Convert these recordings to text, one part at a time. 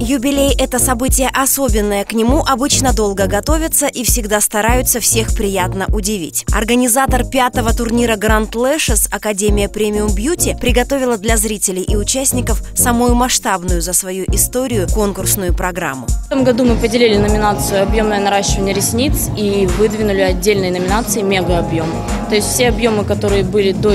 Юбилей – это событие особенное, к нему обычно долго готовятся и всегда стараются всех приятно удивить. Организатор пятого турнира Grand Lashes Академия Премиум Бьюти приготовила для зрителей и участников самую масштабную за свою историю конкурсную программу. В этом году мы поделили номинацию «Объемное наращивание ресниц» и выдвинули отдельные номинации «Мега объем». То есть все объемы, которые были до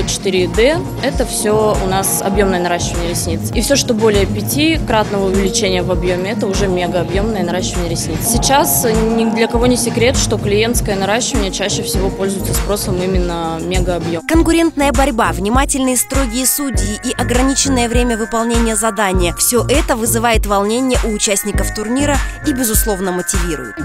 4D, это все у нас объемное наращивание ресниц. И все, что более пятикратного увеличения в объеме, это уже мега объемное наращивание ресниц. Сейчас ни для кого не секрет, что клиентское наращивание чаще всего пользуется спросом именно мега объем. Конкурентная борьба, внимательные строгие судьи и ограниченное время выполнения задания – все это вызывает волнение у участников турнира и, безусловно, мотивирует.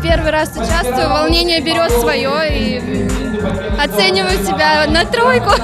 Первый раз участвую, волнение берет свое и оцениваю себя на тройку.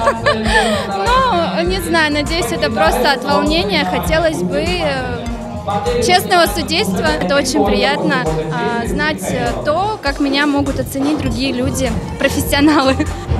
Ну, не знаю, надеюсь, это просто от волнения. Хотелось бы э, честного судейства. Это очень приятно а, знать э, то, как меня могут оценить другие люди, профессионалы.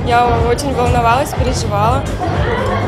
Я очень волновалась, переживала.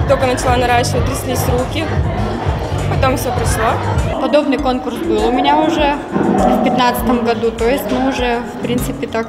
Только начала наращивать, тряслись руки. Потом все прошло. Подобный конкурс был у меня уже в 2015 году, то есть мы уже, в принципе, так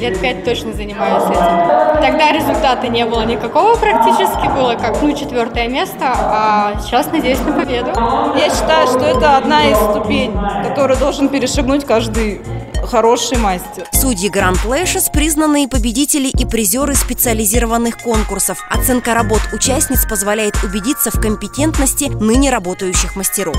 лет пять точно занимаюсь этим. Тогда результата не было никакого практически, было как, ну, четвертое место, а сейчас надеюсь на победу. Я считаю, что это одна из ступеней, которую должен перешагнуть каждый хороший мастер. Судьи Гранд Лэшес – признанные победители и призеры специализированных конкурсов. Оценка работ участниц позволяет убедиться в компетентности ныне работающих мастеров.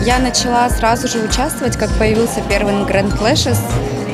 Я начала сразу же участвовать, как появился первый Гранд Лэшес.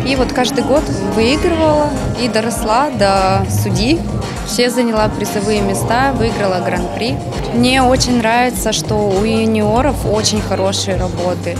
И вот каждый год выигрывала и доросла до судьи. Все заняла призовые места, выиграла гран-при. Мне очень нравится, что у юниоров очень хорошие работы.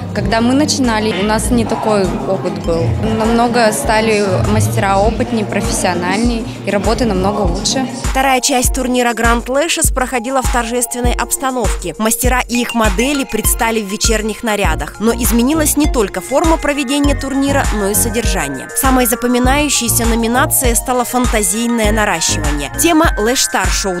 Когда мы начинали, у нас не такой опыт был. Намного стали мастера опытнее, профессиональнее, и работы намного лучше. Вторая часть турнира Grand Lashes проходила в торжественной обстановке. Мастера и их модели предстали в вечерних нарядах. Но изменилась не только форма проведения турнира, но и содержание. Самой запоминающейся номинацией стала фантазийное наращивание. Тема Лэш Стар шоу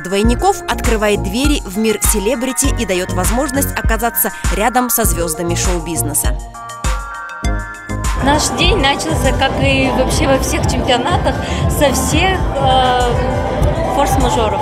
двойников открывает двери в мир селебрити и дает возможность оказаться рядом со звездами шоу-бизнеса бизнеса. Наш день начался, как и вообще во всех чемпионатах, со всех э, форс-мажоров.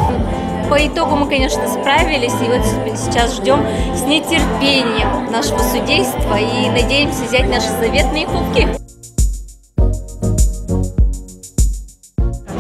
По итогу мы, конечно, справились, и вот сейчас ждем с нетерпением нашего судейства и надеемся взять наши заветные кубки.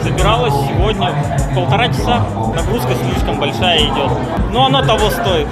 Забиралась сегодня полтора часа, нагрузка слишком большая идет, но оно того стоит.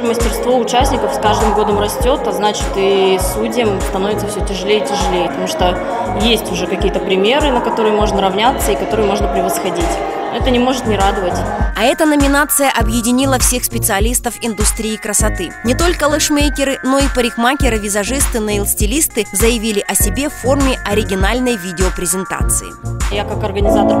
Мастерство участников с каждым годом растет, а значит и судьям становится все тяжелее и тяжелее, потому что есть уже какие-то примеры, на которые можно равняться и которые можно превосходить. Это не может не радовать. А эта номинация объединила всех специалистов индустрии красоты. Не только лэшмейкеры, но и парикмахеры, визажисты, нейл-стилисты заявили о себе в форме оригинальной видеопрезентации. Я как организатор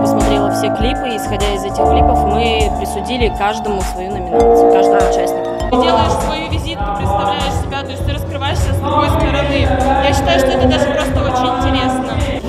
посмотрела все клипы, и исходя из этих клипов мы присудили каждому свою номинацию, каждому участнику.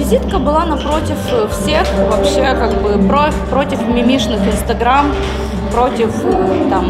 Визитка была напротив всех, вообще как бы про, против мимишных инстаграм, против э, там,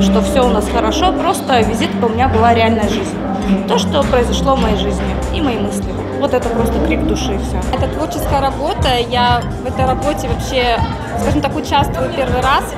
что все у нас хорошо, просто визитка у меня была реальная жизнь. То, что произошло в моей жизни и мои мысли. Вот это просто крик души и все. Это творческая работа, я в этой работе вообще, скажем так, участвую первый раз.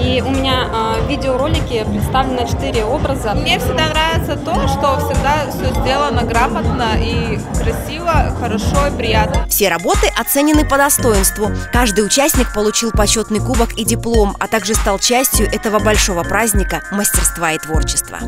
И у меня э, видеоролики представлены четыре образа. Мне всегда нравится то, что всегда все сделано грамотно и красиво, хорошо и приятно. Все работы оценены по достоинству. Каждый участник получил почетный кубок и диплом, а также стал частью этого большого праздника мастерства и творчества.